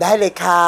ได้เลยค่ะ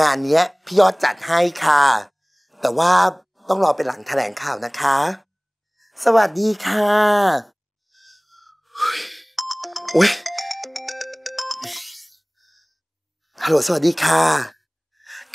งานเนี้ยพี่ยอดจัดให้ค่ะ แต่ว่าต้องรอเป็นหลังแถลงข่าวนะคะ สวัสดีค่ะอุ้ยฮัลโหลสวัสดีค่ะ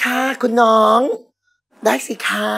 ค่ะคุณน้อง ได้สิคะ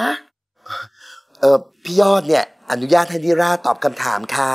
เออพี่ยอดเนี่ย อนุญาตให้นิราตอบคำถามค่ะ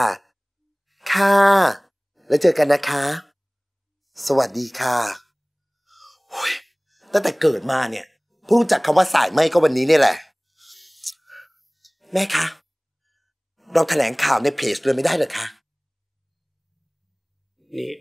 ค่ะ แล้วเจอกันนะคะ สวัสดีค่ะโอ้ย ตั้งแต่เกิดมาเนี่ยเพิ่งรู้จักคำว่าสายไหมก็วันนี้เนี่ยแหละ แม่คะ เราแถลงข่าวในเพจเลยไม่ได้เหรอคะ นี่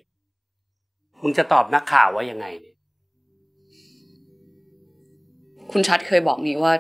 มึงจะตอบนักข่าวว่ายังไงเนี่ยคุณชัดเคยบอกนี้ว่า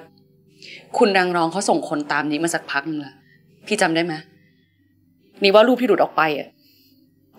คุณดังรองเขาส่งคนตามนี้มาสักพักนึงแล้วพี่จำได้ไหมนี่ว่ารูปที่หลุดออกไปอะ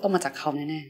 ต้องมาจากเขาแน่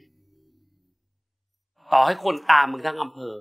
ต่อให้คนตามมึงทั้งอำเภอ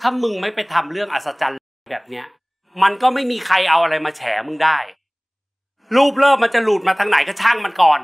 ถ้ามึงไม่ไปทำเรื่องอัศจรรย์แบบเนี้ย มันก็ไม่มีใครเอาอะไรมาแฉมึงได้ รูปเริ่มมันจะหลุดมาทางไหนก็ช่างมันก่อน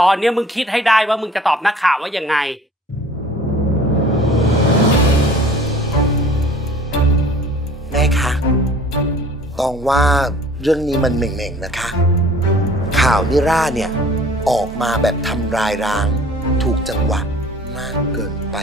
ตอนนี้มึงคิดให้ได้ว่ามึงจะตอบนักข่าวว่ายังไงแม่คะตองว่าเรื่องนี้มันเหม่งๆนะคะ ข่าวนิราเนี่ยออกมาแบบทำรายร้าง ถูกจังหวะมากเกินไป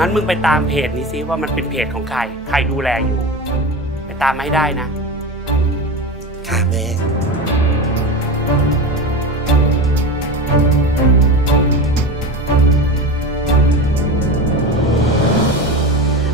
งั้นมึงไปตามเพจนี้ซิว่ามันเป็นเพจของใคร ใครดูแลอยู่ ไปตามมาให้ได้นะ ค่ะแม่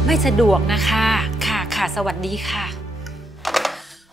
ไม่สะดวกนะคะ ค่ะค่ะสวัสดีค่ะ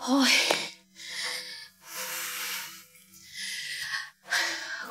โอ้ย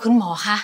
คุณหมอคะ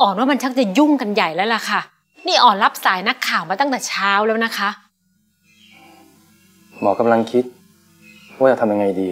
อ่อนว่ามันชักจะยุ่งกันใหญ่แล้วล่ะค่ะ นี่อ่อนรับสายนักข่าวมาตั้งแต่เช้าแล้วนะคะ หมอกำลังคิด ว่าจะทำยังไงดี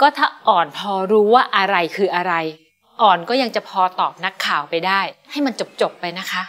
ก็ถ้าอ่อนพอรู้ว่าอะไรคืออะไร อ่อนก็ยังจะพอตอบนักข่าวไปได้ ให้มันจบๆไปนะคะ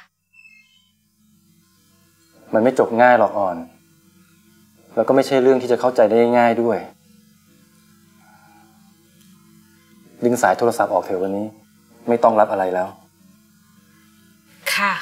มันไม่จบง่ายหรอกอ่อน แล้วก็ไม่ใช่เรื่องที่จะเข้าใจได้ง่ายด้วยดึงสายโทรศัพท์ออกเถอะวันนี้ ไม่ต้องรับอะไรแล้ว ค่ะ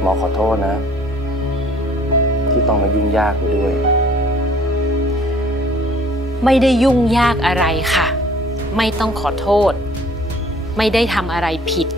หมอขอโทษนะ ที่ต้องมายุ่งยากไปด้วย ไม่ได้ยุ่งยากอะไรค่ะ ไม่ต้องขอโทษ ไม่ได้ทำอะไรผิด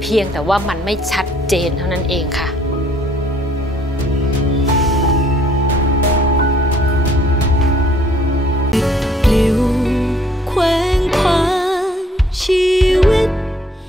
เพียงแต่ว่ามันไม่ชัดเจนเท่านั้นเองค่ะ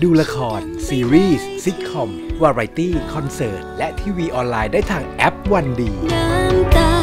ดูละคร ซีรีส์ซิทคอม วาไรตี้ คอนเสิร์ต และทีวีออนไลน์ได้ทางแอปวันดีน้ำตา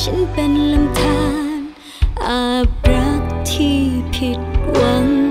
ฉันเป็นลำธารอาบรักที่ผิดหวัง